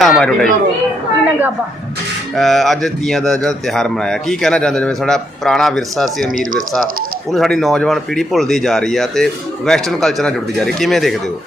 ਨਾਮ ਆ ਤੁਹਾਡਾ ਜੀ ਨੰਗਾਬਾ ਅਹ ਅੱਜ ਤੀਆਂ ਦਾ ਜਿਹੜਾ ਤਿਹਾਰ ਮਨਾਇਆ ਕੀ ਕਹਿਣਾ ਚਾਹੁੰਦੇ ਜਿਵੇਂ ਸਾਡਾ ਪੁਰਾਣਾ ਵਿਰਸਾ ਸੀ ਅਮੀਰ ਵਿਰਸਾ ਉਹਨੂੰ ਸਾਡੀ ਨੌਜਵਾਨ ਪੀੜ੍ਹੀ ਭੁੱਲਦੀ ਜਾ ਰਹੀ ਆ ਤੇ ਵੈਸਟਰਨ ਕਲਚਰ ਨਾਲ ਜੁੜਦੀ ਜਾ ਰਹੀ ਕਿਵੇਂ ਦੇਖਦੇ ਹੋ?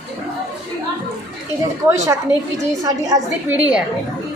ਇਹਦੇ 'ਚ ਕੋਈ ਸ਼ੱਕ ਨਹੀਂ ਕਿ ਜੀ ਸਾਡੀ ਅੱਜ ਦੀ ਪੀੜ੍ਹੀ ਹੈ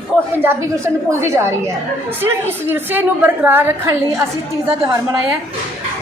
ਉਹ ਪੰਜਾਬੀ ਵਿਰਸੇ ਨੂੰ ਭੁੱਲਦੀ ਜਾ ਰਹੀ ਹੈ। ਸਿਰਫ ਇਸ ਵਿਰਸੇ ਨੂੰ ਬਰਕਰਾਰ ਰੱਖਣ ਲਈ ਅਸੀਂ ਤੀਜ ਦਾ ਤਿਉਹਾਰ ਮਨਾਇਆ ਹੈ।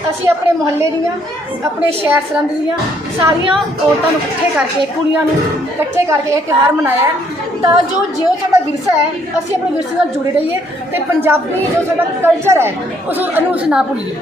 ਅਸੀਂ ਆਪਣੇ ਮੁਹੱਲੇ ਦੀਆਂ ਆਪਣੇ ਸ਼ਹਿਰ ਸਰਹੰਦ ਦੀਆਂ ਸਾਰੀਆਂ ਔਰਤਾਂ ਨੂੰ ਇਕੱਠੇ ਕਰਕੇ ਕੁੜੀਆਂ ਨੂੰ ਇਕੱਠੇ ਕਰਕੇ ਇਹ ਤਿਉਹਾਰ ਮਨਾਇਆ ਹੈ। ਤਾਂ ਜੋ ਜਿਉਂ ਸਾਡਾ ਵਿਰਸਾ ਹੈ ਅਸੀਂ ਆਪਣੇ ਵਿਰਸੇ ਨਾਲ ਜੁੜੇ ਰਹੀਏ ਤੇ ਪੰਜਾਬੀ ਜੋ ਸਾਡਾ ਕਲਚਰ ਹੈ ਉਸ ਨੂੰ ਅਸੀਂ ਨਾ ਭੁੱਲੀਏ।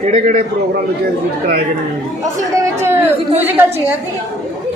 ਕਿਹੜੇ ਕਿਹੜੇ ਪ੍ਰੋਗਰਾਮ ਵਿੱਚ ਵਿੱਚ ਕਰਾਏ ਗਏ ਨੇ ਅਸੀਂ ਇਹਦੇ ਵਿੱਚ ਮਿਊਜ਼ੀਕਲ ਚੇਅਰ ਦੀ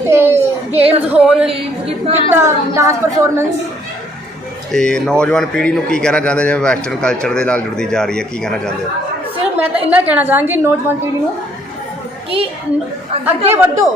ਤੇ ਗੇਮਸ ਹੋਰ ਗਿੱਧਾ ਡਾਂਸ ਪਰਫਾਰਮੈਂਸ ਤੇ ਨੌਜਵਾਨ ਪੀੜ੍ਹੀ ਨੂੰ ਕੀ ਕਹਿਣਾ ਚਾਹੁੰਦੇ ਜਿਵੇਂ ਵੈਸਟਰਨ ਕਲਚਰ ਦੇ ਨਾਲ ਜੁੜਦੀ ਜਾ ਰਹੀ ਹੈ ਕੀ ਕਹਿਣਾ ਚਾਹੁੰਦੇ ਹੋ? ਸਿਰਫ ਮੈਂ ਤਾਂ ਇੰਨਾ ਕਹਿਣਾ ਚਾਹਾਂਗੀ ਨੌਜਵਾਨ ਪੀੜ੍ਹੀ ਨੂੰ ਕਿ ਅੱਗੇ ਵਧੋ।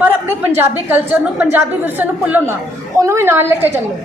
ਪਰ ਆਪਣੇ ਪੰਜਾਬੀ ਕਲਚਰ ਨੂੰ ਪੰਜਾਬੀ ਵਿਰਸੇ ਨੂੰ ਭੁੱਲੋ ਨਾ। ਉਹਨੂੰ ਵੀ ਨਾਲ ਲੈ ਕੇ ਚੱਲੋ।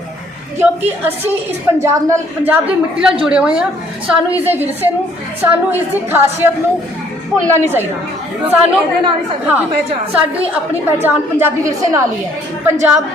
ਕਿਉਂਕਿ ਅਸੀਂ ਇਸ ਪੰਜਾਬ ਨਾਲ ਪੰਜਾਬ ਦੀ ਮਿੱਟੀ ਨਾਲ ਜੁੜੇ ਹੋਏ ਹਾਂ। ਸਾਨੂੰ ਇਸ ਦੇ ਵਿਰਸੇ ਨੂੰ ਸਾਨੂੰ ਇਸ ਦੀ ਖਾਸੀਅਤ ਨੂੰ ਭੁੱਲਣਾ ਨਹੀਂ ਚਾਹੀਦਾ। ਸਾਨੂੰ ਇਹਦੇ ਨਾਲ ਹੀ ਸਾਡੀ ਪਹਿਚਾਨ ਸਾਡੀ ਆਪਣੀ ਪਹਿਚਾਨ ਪੰਜਾਬੀ ਵਿਰਸੇ ਨਾਲ ਹੀ ਹੈ। ਪੰਜਾਬ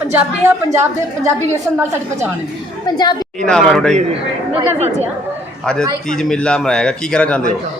ਪੰਜਾਬੀ ਆ ਪੰਜਾਬ ਦੇ ਪੰਜਾਬੀ ਵਿਰਸੇ ਨਾਲ ਸਾਡੀ ਪਹਿਚਾਨ ਹੈ। ਪੰਜਾਬੀ ਕੀ ਨਾਮ ਆ ਤੁਹਾਡਾ ਜੀ? ਮੇਲਾ ਵਿਜਿਆ। ਅੱਜ ਤੀਜ ਮੇਲਾ ਮਨਾਇਆ ਕੀ ਕਹਿਣਾ ਚਾਹੁੰਦੇ ਹੋ?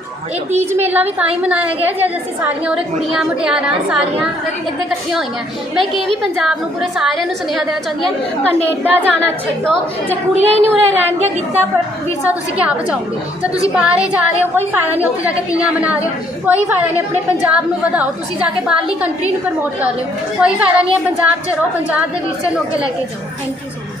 ਇਹ ਤੀਜ ਮੇਲਾ ਵੀ ਤਾਂ ਹੀ ਮਨਾਇਆ ਗਿਆ ਜੇ ਅੱਜ ਅਸੀਂ ਸਾਰੀਆਂ ਉਰੇ ਕੁੜੀਆਂ, ਮੁਟਿਆਰਾਂ ਸਾਰੀਆਂ ਇੱਥੇ ਇਕੱਠੀਆਂ ਹੋਈਆਂ। ਮੈਂ ਕਿ ਵੀ ਪੰਜਾਬ ਨੂੰ ਪੂਰੇ ਸਾਰਿਆਂ ਨੂੰ ਸੁਨੇਹਾ ਦੇਣਾ ਚਾਹੁੰਦੀ ਹਾਂ, ਕੈਨੇਡਾ ਜਾਣਾ ਛੱਡੋ। ਜੇ ਕੁੜੀਆਂ ਹੀ ਨਹੀਂ ਉਰੇ ਰਹਿਣਗੀਆਂ, ਗਿੱਧਾ ਪਰ ਵਿਰਸਾ ਤੁਸੀਂ ਕਿਆ ਬਚਾਓਗੇ? ਜੇ ਤੁਸੀਂ ਬਾਹਰੇ ਜਾ ਰਹੇ ਹੋ, ਕੋਈ ਫਾਇਦਾ ਨਹੀਂ ਉੱਥੇ ਜਾ ਕੇ ਤੀਆਂ ਮਨਾ ਰਹੇ ਹੋ। ਕੋਈ ਫਾਇਦਾ ਨਹੀਂ ਆਪਣੇ ਪੰਜਾਬ ਨੂੰ ਵਧਾਓ, ਤੁਸੀਂ ਜਾ ਕੇ ਬਾਹਰਲੀ ਕੰਟਰੀ ਨੂੰ ਪ੍ਰਮੋਟ ਕਰ ਰਹੇ ਹੋ। ਕੋਈ ਫਾਇਦਾ ਨਹੀਂ ਹੈ ਪੰਜਾਬ 'ਚ ਰਹੋ, ਪੰਜਾਬ ਦੇ ਵਿਰਸੇ ਨੂੰ ਅੱਗੇ ਲੈ ਕੇ ਜਾਓ। ਥੈਂਕ ਯੂ ਸੋ ਮਚ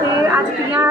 ਤੇ ਅੱਜ ਤੀਆਂ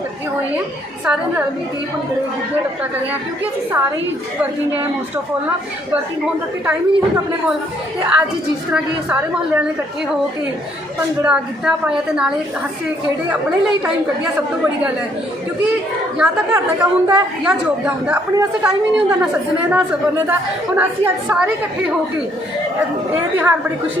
ਅਸੀਂ ਇਕੱਠੇ ਹੋਏ ਹਾਂ ਸਾਰੇ ਰਲ ਮਿਲ ਕੇ ਭੰਗੜੇ ਗਿੱਧੇ ਟੱਪਾ ਕਰੇ ਕਿਉਂਕਿ ਅਸੀਂ ਸਾਰੇ ਹੀ ਵਰਕਿੰਗ ਹੈ ਮੋਸਟ ਆਫ ਆਲ ਨਾ। ਵਰਕਿੰਗ ਹੋਣ ਕਰਕੇ ਟਾਈਮ ਹੀ ਨਹੀਂ ਹੁੰਦਾ ਆਪਣੇ ਕੋਲ। ਤੇ ਅੱਜ ਜਿਸ ਤਰ੍ਹਾਂ ਕਿ ਸਾਰੇ ਮੁਹੱਲਿਆਂ ਨੇ ਇਕੱਠੇ ਹੋ ਕੇ ਭੰਗੜਾ ਗਿੱਧਾ ਪਾਇਆ ਤੇ ਨਾਲੇ ਹੱਸੇ ਖੇਡੇ, ਆਪਣੇ ਲਈ ਟਾਈਮ ਕੱਢਿਆ ਸਭ ਤੋਂ ਬੜੀ ਗੱਲ ਹੈ। ਕਿਉਂਕਿ ਜਾਂ ਤਾਂ ਘਰ ਦਾ ਕੰਮ ਹੁੰਦਾ ਜਾਂ ਜੋਬ ਦਾ ਹੁੰਦਾ ਆਪਣੇ ਵਾਸਤੇ ਟਾਈਮ ਹੀ ਨਹੀਂ ਹੁੰਦਾ ਨਾ ਸੱਜਣੇ ਦਾ ਸਬਰਨੇ ਦਾ। ਹੁਣ ਅਸੀਂ ਅੱਜ ਸਾਰੇ ਇਕੱਠੇ ਹੋ ਕੇ ਇਹ ਤਿਉਹਾਰ ਬੜੀ ਖੁਸ਼ੀ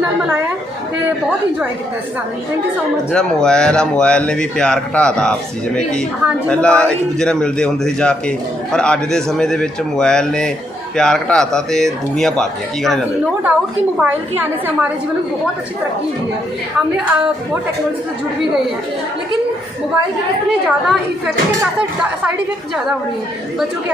ਨਾਲ ਮਨਾਇਆ ਹੈ ਤੇ ਬਹੁਤ ਇੰਜੋਏ ਕੀਤਾ ਅਸੀਂ ਸਾਰੇ ਥੈਂਕ ਯੂ ਸੋ ਮਚ ਜਿਹੜਾ ਮੋਬਾਈਲ ਆ ਮੋਬਾਈਲ ਨੇ ਵੀ ਪਿਆਰ ਘਟਾਤਾ ਆਪਸੀ ਜਿਵੇਂ ਕਿ ਹਾਂਜੀ, ਪਹਿਲਾਂ ਇੱਕ ਦੂਜੇ ਨਾਲ ਮਿਲਦੇ ਹੁੰਦੇ ਸੀ ਜਾ ਕੇ ਪਰ ਅੱਜ ਦੇ ਸਮੇਂ ਦੇ ਵਿੱਚ ਮੋਬਾਈਲ ਨੇ ਪਿਆਰ ਘਟਾਤਾ ਤੇ ਦੂਰੀਆਂ ਪਾਤੀਆਂ ਕੀ ਕਹਿਣਾ ਚਾਹੁੰਦੇ ਹੋ नो डाउट कि मोबाइल के आने से हमारे जीवन में बहुत अच्छी तरक्की हुई है हमने अ, बहुत टेक्नोलॉजी से जुड़ भी गए हैं लेकिन मोबाइल के कितने ज़्यादा इफेक्ट के साथ साथ साइड इफेक्ट ज़्यादा हो रही है बच्चों की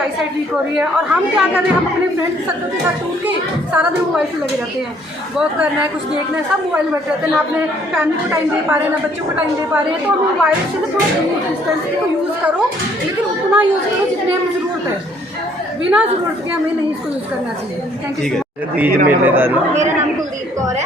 आई साइड वीक हो रही है और हम क्या कर रहे हैं हम अपने फ्रेंड सर्कल के साथ टूट के सारा दिन मोबाइल से लगे रहते हैं वर्क करना है कुछ देखना है सब मोबाइल में बैठे रहते हैं ना अपने फैमिली को टाइम दे पा रहे हैं ना बच्चों को टाइम दे पा रहे हैं तो हमें मोबाइल से ना थोड़ा दूर डिस्टेंस को यूज़ करो लेकिन उतना यूज़ बिना ज़रूरत के हमें नहीं इसको यूज़ करना चाहिए थैंक यू ਠੀਕ ਹੈ ਤੀਜ ਮੇਲੇ ਦਾ ਮੇਰਾ ਨਾਮ ਕੁਲਦੀਪ ਕੌਰ ਹੈ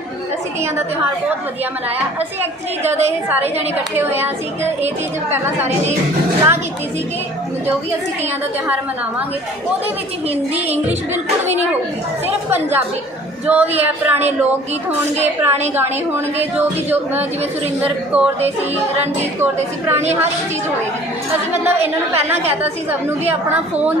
ਅਸੀਂ ਤੀਆਂ ਦਾ ਤਿਉਹਾਰ ਬਹੁਤ ਵਧੀਆ ਮਨਾਇਆ। ਅਸੀਂ ਐਕਚੁਅਲੀ ਜਦ ਇਹ ਸਾਰੇ ਜਣੇ ਇਕੱਠੇ ਹੋਏ ਆ ਅਸੀਂ ਇੱਕ ਇਹ ਚੀਜ਼ ਪਹਿਲਾਂ ਸਾਰਿਆਂ ਨੇ ਸਲਾਹ ਕੀਤੀ ਸੀ ਕਿ ਜੋ ਵੀ ਅਸੀਂ ਤੀਆਂ ਦਾ ਤਿਉਹਾਰ ਮਨਾਵਾਂਗੇ, ਉਹਦੇ ਵਿੱਚ ਹਿੰਦੀ, ਇੰਗਲਿਸ਼ ਬਿਲਕੁਲ ਵੀ ਨਹੀਂ ਹੋਊਗੀ। ਸਿਰਫ ਪੰਜਾਬੀ। ਜੋ ਵੀ ਹੈ, ਪੁਰਾਣੇ ਲੋਕ ਗੀਤ ਹੋਣਗੇ, ਪੁਰਾਣੇ ਗਾਣੇ ਹੋਣਗੇ, ਜੋ ਵੀ ਜੋ ਜਿਵੇਂ ਸੁਰਿੰਦਰ ਕੌਰ ਦੇ ਸੀ, ਰਣਜੀਤ ਕੌਰ ਦੇ ਸੀ, ਪੁਰਾਣੀ ਹਰ ਇੱਕ ਚੀਜ਼ ਹੋਏਗੀ। ਅਸੀਂ ਮਤਲਬ ਇਹਨਾਂ ਨੂੰ ਪਹਿਲਾਂ ਕਹਿਤਾ ਸੀ, ਸਭ ਨੂੰ ਵੀ ਆਪਣਾ ਫੋਨ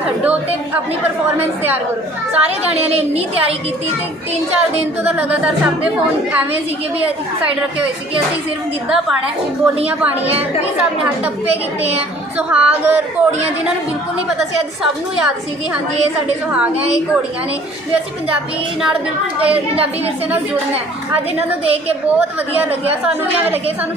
ਛੱਡੋ ਤੇ ਆਪਣੀ ਪਰਫਾਰਮੈਂਸ ਤਿਆਰ ਕਰੋ। ਸਾਰੇ ਜਣਿਆਂ ਨੇ ਇੰਨੀ ਤਿਆਰੀ ਕੀਤੀ ਤੇ ਤਿੰਨ ਚਾਰ ਦਿਨ ਤੋਂ ਤਾਂ ਲਗਾਤਾਰ ਸਭ ਦੇ ਫੋਨ ਐਵੇਂ ਸੀਗੇ ਵੀ ਇੱਕ ਸਾਈਡ ਰੱਖੇ ਹੋਏ ਸੀ ਕਿ ਅਸੀਂ ਸਿਰਫ ਗਿੱਧਾ ਪਾਣਾ ਹੈ, ਬੋਲੀਆਂ ਪਾਣੀਆਂ ਹੈ ਵੀ ਸਭ ਨੇ ਹੱਥ ਟੱਪੇ ਕੀਤੇ ਹੈ। ਸੁਹਾਗ, ਘੋੜੀਆਂ ਜਿਨ੍ਹਾਂ ਨੂੰ ਬਿਲਕੁਲ ਨਹੀਂ ਪਤਾ ਸੀ, ਅੱਜ ਸਭ ਨੂੰ ਯਾਦ ਸੀ ਕਿ ਹਾਂਜੀ, ਇਹ ਸਾਡੇ ਸੁਹਾਗ ਹੈ, ਇਹ ਘੋੜੀਆਂ ਨੇ। ਵੀ ਅਸੀਂ ਪੰਜਾਬੀ ਨਾਲ ਬਿਲਕੁਲ, ਇਹ ਪੰਜਾਬੀ ਵਿਰਸੇ ਨਾਲ ਜੁੜਨਾ ਹੈ। ਅੱਜ ਇਹਨਾਂ ਨੂੰ ਦੇਖ ਕੇ ਬਹੁਤ ਵਧੀਆ ਲੱਗਿਆ, ਸਾਨੂੰ ਵੀ ਐਵੇਂ ਲੱਗੇ ਸਾਨੂੰ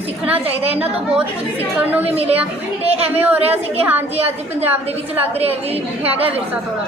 ਸਿੱਖਣਾ ਚਾਹੀਦਾ ਇਹਨਾਂ ਤੋਂ ਬਹੁਤ ਕੁਝ ਸਿੱਖਣ ਨੂੰ ਵੀ ਮਿਲਿਆ। ਤੇ ਐਵੇਂ ਹੋ ਰਿਹਾ ਸੀ ਕਿ ਹਾਂਜੀ, ਅੱਜ ਪੰਜਾਬ ਦੇ ਵਿੱਚ ਲੱਗ ਰਿਹਾ ਵੀ ਹੈਗਾ ਵਿਰਸਾ ਥੋੜਾ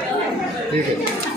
ਠੀਕ ਹੈ